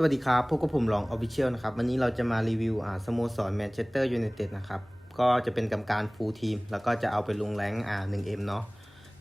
สวัสดีครับพวกกับผมลองออฟฟิเชียลนะครับ วันนี้เราจะมารีวิวอ่าสโมสรแมนเชสเตอร์ยูไนเต็ดนะครับ ก็จะเป็นกรรมการฟูลทีม แล้วก็จะเอาไปลงแรงอ่า 1M เนาะ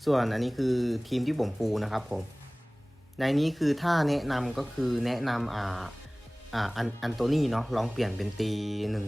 ส่วนอันนี้คือทีมที่ผมฟูลนะครับผม ในนี้คือถ้าแนะนำก็คือแนะนำอ่าอ่าอันอันโตนี่เนาะ ลองเปลี่ยนเป็นตี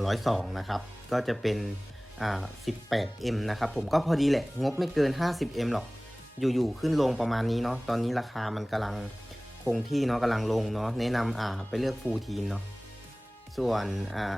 102นะครับ ก็จะเป็นอ่า 18M นะครับผมก็พอดีแหละ งบไม่เกิน 50M หรอก อยู่ๆขึ้นลงประมาณนี้เนาะ ตอนนี้ราคามันกำลัง คงที่เนาะกำลังลงเนาะแนะนำอ่าไปเลือกฟูลทีมเนาะส่วนอ่า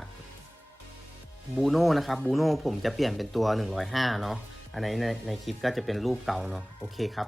บูโน่นะครับบูโน่ผมจะเปลี่ยนเป็นตัว 105 เนาะอันไหนในในคลิปก็จะเป็นรูปเก่าเนาะโอเคครับ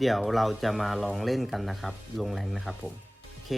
เดี๋ยวเราจะมาลองเล่นกันนะครับ ลงแรงนะครับผมโอเค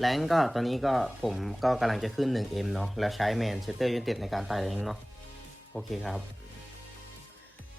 แรงก็ตอนนี้ก็ผมก็กำลังจะขึ้น 1M เนาะแล้วใช้แมนเชสเตอร์ยูไนเต็ดในการไต่แรงเนาะโอเคครับ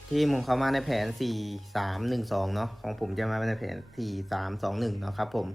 ที่มุงเขามาในแผน 4 3 1 2 เนาะของผมจะมาในแผน 4 3 2 1 เนาะครับผม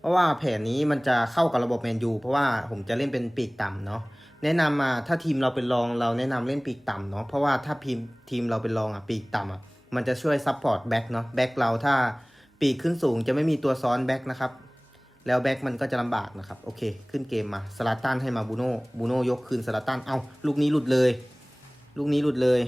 เพราะว่าแผนนี้มันจะเข้ากับระบบแมนยูเพราะว่าผมจะเล่นเป็นปีกต่ำเนาะแนะนำมาถ้าทีมเราเป็นรองเราแนะนำเล่นปีกต่ำเนาะเพราะว่าถ้าทีมทีมเราเป็นรองอะปีกต่ำอะมันจะช่วยซัพพอร์ตแบ็กเนาะแบ็กเราถ้าปีกขึ้นสูงจะไม่มีตัวซ้อนแบ็กนะครับแล้วแบ็กมันก็จะลำบากนะครับ โอเค ขึ้นเกมมาสลาตันให้มาบูโน่บูโน่ยกคืนสลาตันเอ้าลูกนี้หลุดเลย ลูกนี้หลุดเลย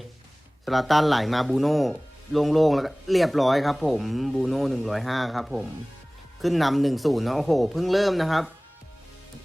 สลาตันไหลมาบูโน่โล่งๆแล้วก็เรียบร้อยครับ ผมบูโน่หนึ่งร้อยห้าครับผมขึ้นนำหนึ่งศูนย์เนาะโอ้โหเพิ่งเริ่มนะครับ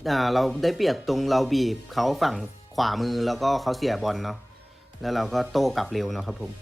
อ่าเราได้เปรียบตรงเราบีบเขาฝั่งขวามือแล้วก็เขาเสียบอลเนาะแล้วเราก็โต้กลับเร็วเนาะครับผม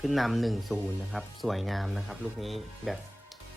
ขึ้นนำหนึ่งศูนย์นะครับ สวยงามนะครับ ลูกนี้แบบ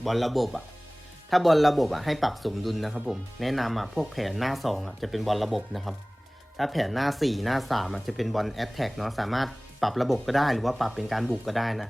บอลระบบอะถ้าบอลระบบอะให้ปรับสมดุลนะครับผมแนะนำอะพวกแผนหน้าสองอะจะเป็นบอลระบบนะครับ ถ้าแผนหน้า 4 หน้า3อะจะเป็นบอลแอตแทกเนาะสามารถปรับระบบก็ได้หรือว่าปรับเป็นการบุกก็ได้นะ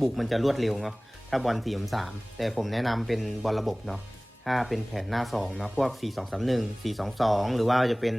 บุกมันจะรวดเร็วเนาะถ้าบอล4 3 3แต่ผมแนะนำเป็นบอลระบบเนาะถ้าเป็นแผนหน้า2เนาะพวก 4 2 3 1 4 2 2 หรือว่าจะเป็น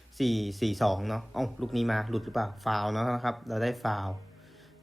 4 4 2เนาะอ้าลูกนี้มาหลุดหรือเปล่าฟาวเนาะนะครับ เราได้ฟาว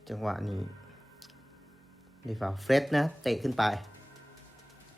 จังหวะนี้ได้ฟาวเฟรดนะเตะขึ้นไป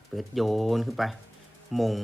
เปิดโยนขึ้นไปมง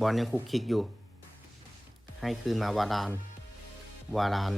บอลยังคุกคิกอยู่ ให้คืนมาวาดาน วาดาน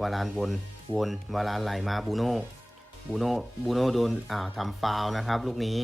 วาดานวนวนวาดานไหลมาบูโน่บูโน่บูโน่โดนอ่าทำฟาวนะครับ ลูกนี้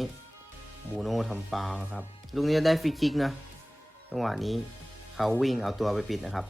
บูโน่ทำฟาวนะครับ ลูกนี้ได้ฟรีคิกนะจังหวะนี้เขาวิ่งเอาตัวไปปิดนะครับ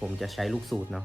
ผมจะใช้ลูกสูตรเนาะ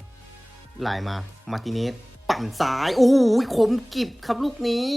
ไหลมา มาติเนสปั่นซ้าย โอ้โหคมกิบครับลูกนี้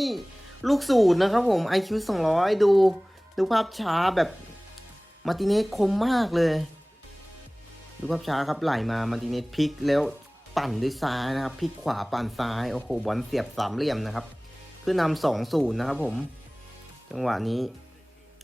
ลูกสูตรนะครับผม IQ 200 ดู ดูภาพช้าแบบ มาร์ติเนสคมมากเลย ดูภาพช้าครับไหลมามาร์ติเนสพลิกแล้วปั่นด้วยซ้ายนะครับพลิกขวาปั่นซ้ายโอ้โหบอลเสียบสามเหลี่ยมนะครับคือนนำสองศูนย์นะครับผม จังหวะนี้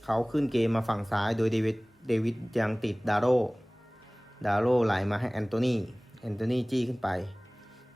เขาขึ้นเกมมาฝั่งซ้ายโดยเดวิดเดวิดยังติดดาโรดาโรไหลมาให้แอนโทนีแอนโทนีจี้ขึ้นไป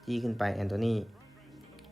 จี้ขึ้นไปแอนโทนี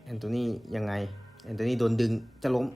แอนโทนียังไงแอนโทนีโดนดึงจะล้ม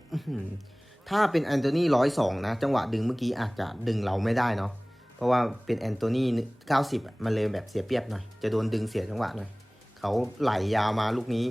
ถ้าเป็นแอนโทนีร้อยสองนะ จังหวะดึงเมื่อกี้อาจจะดึงเราไม่ได้เนาะเพราะว่าเป็นแอนโทนีเก้าสิบมันเลยแบบเสียเปรียบหน่อย จะโดนดึงเสียจังหวะหน่อย เขาไหลยาวมาลูกนี้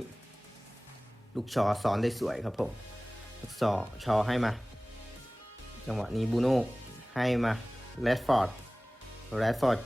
ลูกชอซ้อนได้สวยครับผมลูกซอชอให้มา จังหวะนี้บูโน่ให้มาแรดฟอร์ดแรดฟอร์ด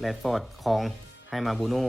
แรดฟอร์ดคองให้มาบูโน่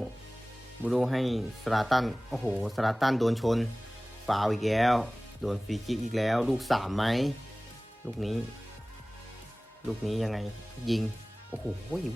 บูโน่ให้สลาตันโอ้โหสลาตันโดนชนฟาวอีกแล้ว โดนฟรีคิกอีกแล้ว ลูกสามไหมลูกนี้ ลูกนี้ยังไง ยิง โอ้โห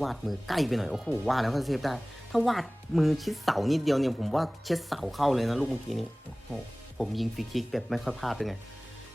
วาดมือใกล้ไปหน่อย โอ้โหวาดแล้วก็เซฟได้ ถ้าวาดมือชิดเสานิดเดียวเนี่ยผมว่าเช็ดเสาเข้าเลยนะลูกเมื่อกี้นี้โอ้โหผมยิงฟรีคิกแบบไม่ค่อยพลาดเลยไง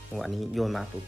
จังหวะนี้โยนมาปุ๊บ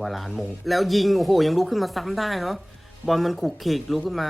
วาลานมง แล้วยิงโอ้โห ยังลุกขึ้นมาซ้ำได้เนาะบอลมันขูกเขกลุกขึ้นมา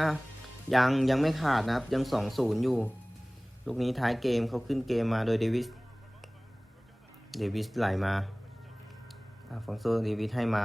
ยังยังไม่ขาดนะครับ ยังสองศูนย์อยู่ ลูกนี้ท้ายเกมเขาขึ้นเกมมาโดยเดวิส เดวิสไหลมาอาฟองโซเดวิสให้มา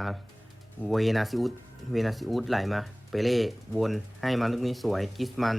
เวนาซิอุสเวนาซิอุสไหลมาเปเล่วนให้มาลูกนี้สวยกิสมัน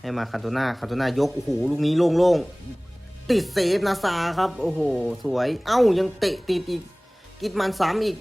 ให้มาคาโตนาคาโตนายกโอ้โหลูกนี้โล่งๆติดเซฟนาซาครับโอ้โหสวยเอ้ายังเตะติดอีกกิสมันซ้ำอีก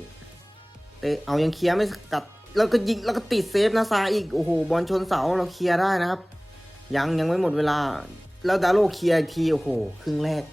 เตะเอายังเคลียร์ไม่กัดแล้วก็ยิงแล้วก็ติดเซฟนาซาอีกโอ้โหบอลชนเสาเราเคลียร์ได้นะครับ ยังยังไม่หมดเวลา แล้วดาโลเคลียร์อีกทีโอ้โหครึ่งแรก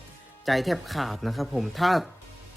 ใจแทบขาดนะครับผมถ้า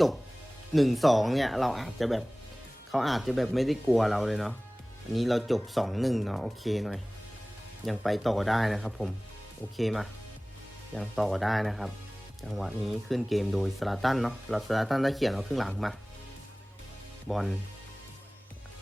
จบหนึ่งสองเนี่ย เราอาจจะแบบเขาอาจจะแบบไม่ได้กลัวเราเลยเนาะอันนี้เราจบสองหนึ่งเนาะโอเคหน่อย ยังไปต่อได้นะครับผมโอเคมา ยังต่อได้นะครับ จังหวะนี้ขึ้นเกมโดยสลาตันเนาะเราสลาตันได้เขียนเอาครึ่งหลังมาบอล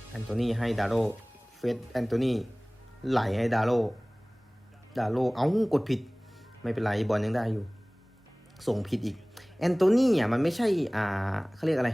แอนโทนีให้ดาโรเฟสแอนโทนีไหลให้ดาโรดาโรเอ้ากดผิด ไม่เป็นไรบอลยังได้อยู่ ส่งผิดอีก แอนโทนีอะมันไม่ใช่อ่าเขาเรียกอะไร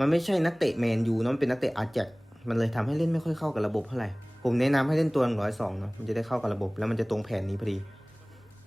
มันไม่ใช่นักเตะแมนยูเนอะมันเป็นนักเตะอาแจกมันเลยทำให้เล่นไม่ค่อยเข้ากับระบบเท่าไหร่ ผมแนะนำให้เล่นตัวร้อยสองเนาะมันจะได้เข้ากับระบบ แล้วมันจะตรงแผนนี้พอดี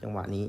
จังหวะนี้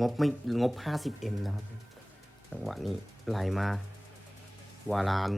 งบไม่งบ 50M นะครับ จังหวะนี้ไหลมาวาราน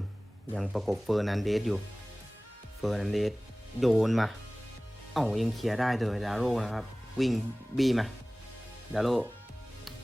ยังประกบเฟอร์นันเดสอยู่ เฟอร์นันเดสโยนมา เอ้ายังเคลียร์ได้เลยดาโร่นะครับ วิ่งบีมา ดาโร่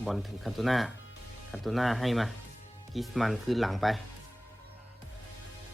บอลถึงคันโตนาคันโตนาให้มากิสมันคืนหลังไป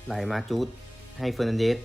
ไหลมาจูดให้เฟอร์นันเดส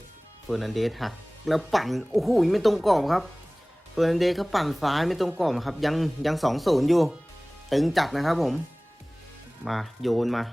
เฟอร์นันเดสหัก แล้วปั่น โอ้โหไม่ตรงกรอบครับ เฟอร์นันเดสเขาปั่นซ้ายไม่ตรงกรอบครับ ยังยังสองศูนย์อยู่ ตึงจัดนะครับผม มาโยนมา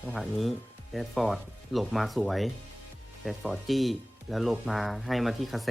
จังหวะนี้แรดฟอร์ดหลบมาสวยแรดฟอร์ดจี้แล้วหลบมาให้มาที่คาเซ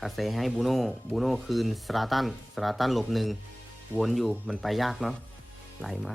คาเซให้บูโน่บูโน่คืนสราตันสราตันหลบหนึ่ง วนอยู่มันไปยากเนาะไหลมา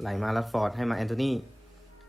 ไหลมาแรดฟอร์ดให้มาแอนโทนี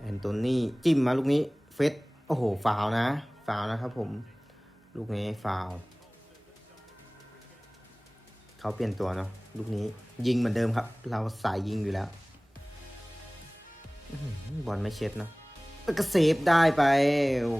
แอนโทนีจิ้มมาลูกนี้เฟสโอ้โหฟาวนะฟาวนะครับผม ลูกนี้ฟาวเขาเปลี่ยนตัวเนาะลูกนี้ยิงเหมือนเดิมครับ เราสายยิงอยู่แล้วบอลไม่เช็ดเนาะแล้วก็เซฟได้ไป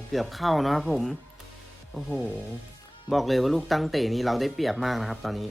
เกือบเข้านะครับผม โอ้โห บอกเลยว่าลูกตั้งเตะนี้เราได้เปรียบมากนะครับ ตอนนี้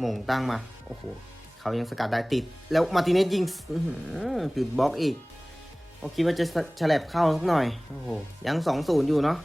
หม่งตั้งมา โอ้โห เขายังสกัดได้ติด แล้วมาติเนสยิงอื้อหือติดบล็อกอีกโอคิดว่าจะฉลับเข้าสักหน่อย โอ้โห ยังสองศูนย์อยู่เนาะ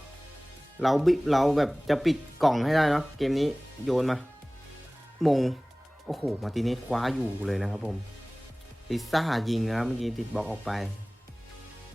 เราบิเราแบบจะปิดกล่องให้ได้เนาะ เกมนี้โยนมา มง โอ้โห มาติเนสคว้าอยู่เลยนะครับผมลิซ่ายิงนะครับเมื่อกี้ติดบล็อกออกไป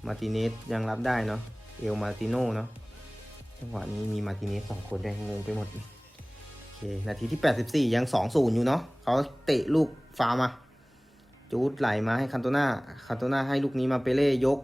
มาติเนสยังรับได้เนาะ เอลมาติโน่เนาะ จังหวะนี้มีมาติเนสสองคนได้งงไปหมด เค นาทีที่ 84 ยัง 2-0 อยู่เนาะเขาเตะลูกฟาวมา จูดไหลมาให้คันโตนาคันโตนาให้ลูกนี้มาเปเล่ยก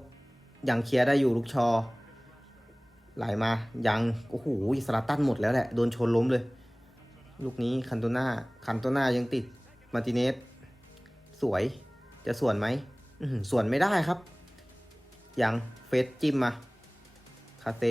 ยังเคลียร์ได้อยู่ลูกชอ ไหลมา ยัง โอ้โหสลาตันหมดแล้วแหละ โดนชนล้มเลย ลูกนี้คันโตนาคันโตนายังติด มาร์ติเนส สวย จะส่วนไหมส่วนไม่ได้ครับ ยังเฟสจิ้มมา คาเซ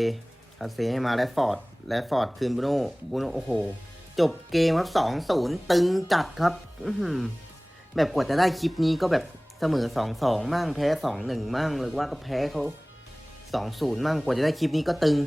คาเซให้มาแรดฟอร์ดแรดฟอร์ดคืนบูโน่บูโน่โอ้โห จบเกมครับสองศูนย์ตึงจัดครับแบบกว่าจะได้คลิปนี้ก็แบบเสมอสองสองมั่งแพ้สองหนึ่งมั่งหรือว่าก็แพ้เขาสองศูนย์มั่งกว่าจะได้คลิปนี้ก็ตึง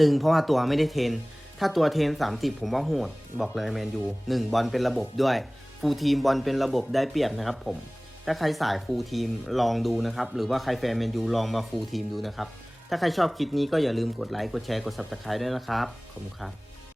ตึงเพราะว่าตัวไม่ได้เทน ถ้าตัวเทนสามสิบผมว่าโหด บอกเลยแมนยูหนึ่งบอลเป็นระบบด้วย ฟูลทีมบอลเป็นระบบได้เปรียบนะครับผม ถ้าใครสายฟูลทีมลองดูนะครับ หรือว่าใครแฟนแมนยูลองมาฟูลทีมดูนะครับ ถ้าใครชอบคลิปนี้ก็อย่าลืมกดไลค์ กดแชร์ กด subscribe ด้วยนะครับ ขอบคุณครับ